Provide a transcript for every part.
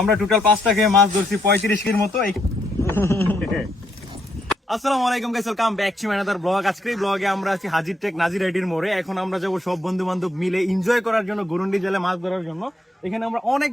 আমরা টোটাল পাঁচটা খেয়ে মাছ ধরছি পঁয়ত্রিশ কেজির মতো। আসসালামু আলাইকুম ব্লগ ব্লগে আমরা আছি হাজির টেক মোড়ে। এখন আমরা যাব সব মিলে এনজয় করার জন্য গুরুন্ডি মাছ ধরার জন্য। এখানে আমরা অনেক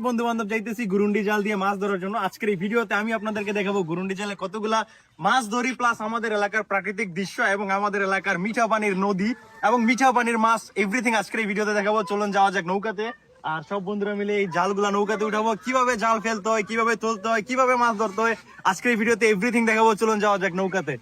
যাইতেছি গুরুন্ডি জাল দিয়ে মাছ ধরার জন্য। আজকের এই ভিডিওতে আমি আপনাদেরকে দেখাবো গুরুন্ডি জালে কতগুলা মাছ ধরি প্লাস আমাদের এলাকার প্রাকৃতিক দৃশ্য এবং আমাদের এলাকার মিঠা পানির নদী এবং মিঠা পানির মাছ এভরিথিং আজকের এই ভিডিওতে দেখাবো। চলুন যাওয়া যাক নৌকাতে। আর সব বন্ধুরা মিলে এই জালগুলা নৌকাতে উঠাবো। কীভাবে জাল ফেলতে হয়, কীভাবে তুলতে হয়, কীভাবে মাছ ধরতে হয়, আজকের ভিডিওতে এভরিথিং দেখাবো। চলুন যাওয়া যাক নৌকাতে।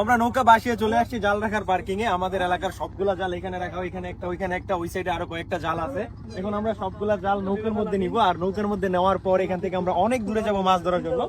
আমরা নৌকা বাসিয়ে চলে আসছি জাল রাখার পার্কিং এ। আমাদের এলাকার সবগুলা জাল এখানে রাখা, ওইখানে একটা ওইখানে একটা, ওই সাইডে আরও কয়েকটা জাল আছে। এখন আমরা সবগুলা জাল নৌকার মধ্যে নিব আর নৌকার মধ্যে নেওয়ার পর এখান থেকে আমরা অনেক দূরে যাব মাছ ধরার জন্য।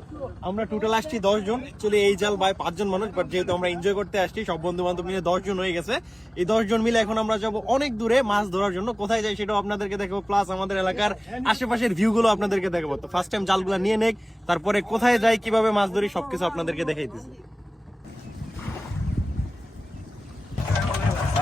আমরা টোটাল আসছি দশ জন। চলে এই জাল বাই পাঁচজন মানুষ বাট যেহেতু আমরা এনজয় করতে আসছি, সব বন্ধু বান্ধব মিলে দশ জন হয়ে গেছে। এই দশ জন মিলে এখন আমরা যাব অনেক দূরে মাছ ধরার জন্য। কোথায় যাই সেটাও আপনাদেরকে দেখাবো প্লাস আমাদের এলাকার আশেপাশের ভিউ গুলো আপনাদেরকে দেখাবো। তো ফার্স্ট টাইম জালগুলা নিয়ে নেক, তারপরে কোথায় যাই, কীভাবে মাছ ধরি, সবকিছু আপনাদেরকে দেখাইতেছি।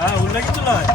হ্যাঁ উল্লেখ তো নয়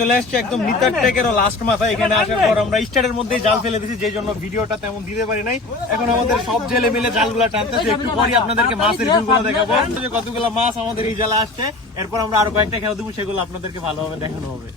চলে আসছে একদম নিতার টেকের লাস্ট মাথা এখানে আসার পর আমরা স্টারের মধ্যে জাল ফেলে দিয়েছি, যে জন্য ভিডিওটা তেমন দিতে পারি নাই। এখন আমাদের সব জেলে মিলে জালগুলা টানতেছে। একটু পরই আপনাদেরকে মাছের ভিউগুলো দেখাবো। যে কতগুলো মাছ আমাদের এই জালে আসছে। এরপর আমরা আরও কয়েকটা খেয়ে দেবো, সেগুলো আপনাদেরকে ভালোভাবে দেখানো হবে।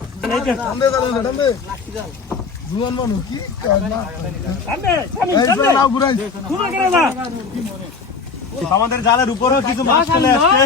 আমাদের জালের উপরেও কিছু মাছ চলে আসছে।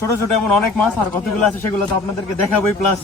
ছোট ছোট এমন অনেক মাছ, আর কতগুলো আছে সেগুলো তো আপনাদেরকে দেখাবোই প্লাস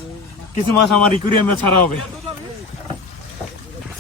কিছু মাছ আমার ইকুরিয়ামে ছাড়া হবে।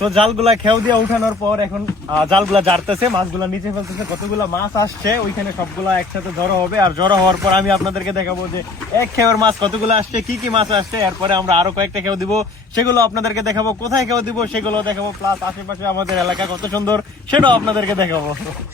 তো জালগুলা খেউ দিয়ে উঠানোর পর এখন জালগুলা জারতেছে মাছগুলা নিচে ফেলতেছে কতগুলা মাছ আসছে ওইখানে সবগুলা একসাথে জড়ো হবে। আর জড়ো হওয়ার পর আমি আপনাদেরকে দেখাবো যে এক খেয়ের মাছ কতগুলো আসছে কি কি মাছ আসছে এরপরে আমরা আরও কয়েকটা খেউ দিব। সেগুলো আপনাদেরকে দেখাবো কোথায় খেউ দিব সেগুলো দেখাবো প্লাস আশেপাশে আমাদের এলাকা কত সুন্দর সেটাও আপনাদেরকে দেখাবো।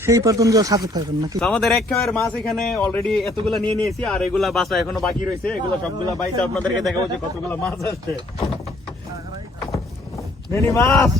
সেই পর্যন্ত সাথে থাকবেন নাকি? আমাদের এক খাওয়ার মাছ এখানে অলরেডি এতগুলা নিয়ে নিয়েছি আর এগুলা বাসা এখনও বাকি রয়েছে এগুলো সবগুলা বাইতে আপনাদেরকে দেখাবো যে কতগুলো মাছ আসছে। নেনি মাছ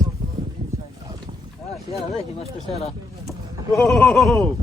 ওহ!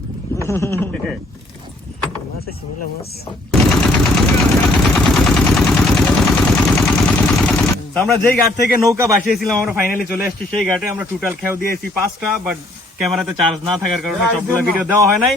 তো আমরা যেই ঘাট থেকে নৌকা বাসিয়েছিলাম আমরা ফাইনালি চলে এসেছি সেই ঘাটে। আমরা টোটাল খেয়াও দিয়েছি পাঁচটা বাট ক্যামেরাতে চার্জ না থাকার কারণে সবগুলো ভিডিও দেওয়া হয় নাই।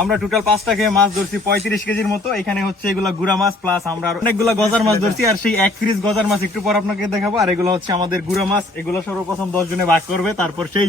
আমরা টোটাল পাঁচটা খেয়ে মাছ ধরছি পঁয়ত্রিশ কেজির মতো। এখানে হচ্ছে এগুলা গুড়া মাছ প্লাস আমরা অনেকগুলা গজার মাছ ধরছি, আর সেই এক ফ্রিজ গজার মাছ একটু পর আপনাকে দেখাবো। আর এগুলো হচ্ছে আমাদের গুড়া মাছ, এগুলো সর্বপ্রথম দশ জনে ভাগ করবে, তারপর সেই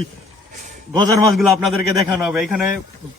গজার মাছগুলো আপনাদেরকে দেখানো হবে। এখানে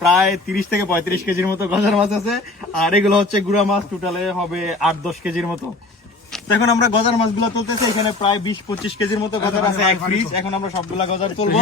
প্রায় তিরিশ থেকে পঁয়ত্রিশ কেজির মতো গজার মাছ আছে, আর এগুলো হচ্ছে গুড়া মাছ টোটালে হবে আট দশ কেজির মতো। এখন আমরা গজার মাছগুলো তুলতেছি এখানে প্রায় বিশ পঁচিশ কেজির মতো গজার আছে এক ফ্রিজ এখন আমরা সবগুলা গজার তুলবো।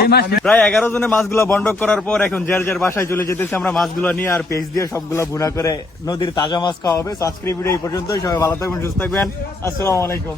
প্রায় এগারো জনে মাছগুলো বন্ডক করার পর এখন যার যার বাসায় চলে যেতেছি আমরা মাছগুলো নিয়ে আর পেজ দিয়ে সবগুলো ভুনা করে নদীর তাজা মাছ খাওয়া হবে। সাবস্ক্রাইব এই ভিডিও এই পর্যন্তই। সবাই ভালো থাকবেন সুস্থ থাকবেন। আসসালামু আলাইকুম।